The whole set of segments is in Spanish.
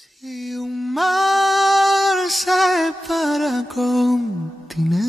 Si un mar separa continentes,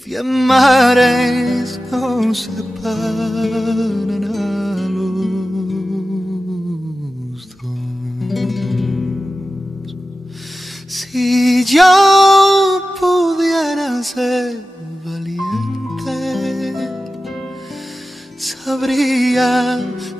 cien mares nos separan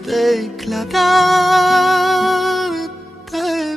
declararte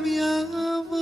mi amor.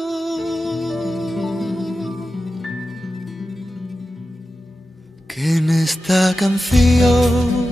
Que en esta canción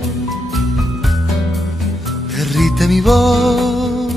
derrite mi voz.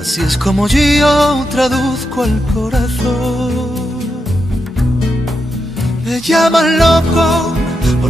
Así es como yo traduzco al corazón. Me llaman loco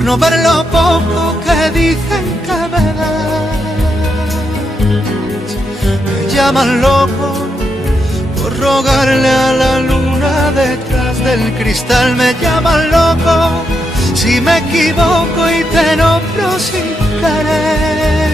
por no ver lo poco que dicen que me das. Me llaman loco por rogarle a la luna detrás del cristal. Me llaman loco si me equivoco y te nombro sin querer.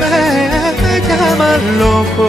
Me llaman loco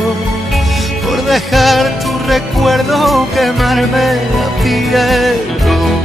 por dejar tu recuerdo quemarme la piel.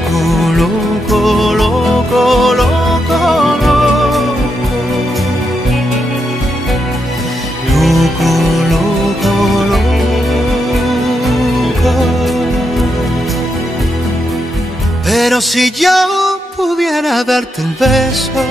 Pero si yo pudiera darte el beso,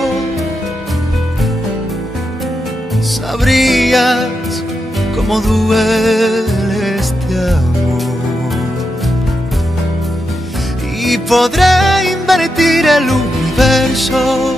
sabrías cómo duele este amor. Y podré invertir el universo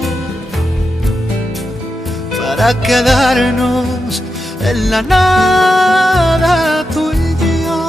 para quedarnos en la nada tú y yo.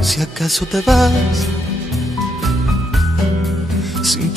Si acaso te vas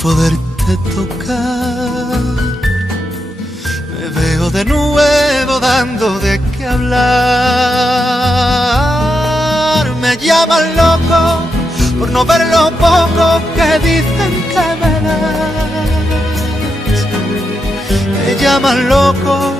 poderte tocar. Me veo de nuevo dando de qué hablar. Me llaman loco por no ver lo poco que dicen que me das. Me llaman loco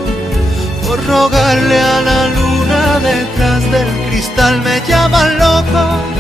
por rogarle a la luna detrás del cristal. Me llaman loco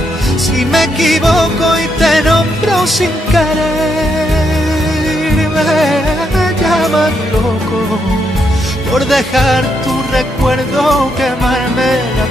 si me equivoco y te nombro sin querer. Me llaman loco por dejar tu recuerdo quemarme la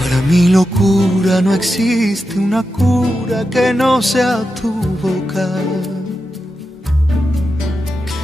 Para mi locura no existe una cura que no sea tu boca.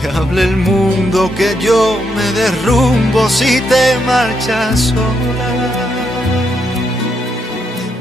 Que hable el mundo que yo me derrumbo si te marchas sola.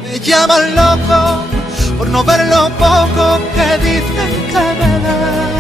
Me llaman loco por no ver lo poco que dicen que me das.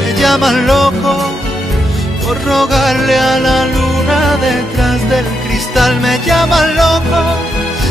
Me llaman loco rogarle a la luna detrás del cristal. Me llaman loco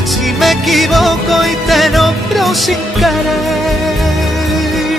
si me equivoco y te nombro sin querer.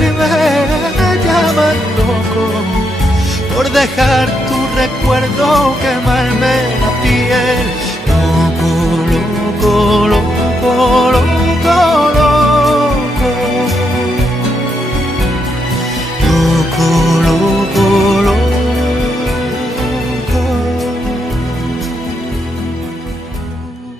Me llaman loco por dejar tu recuerdo quemarme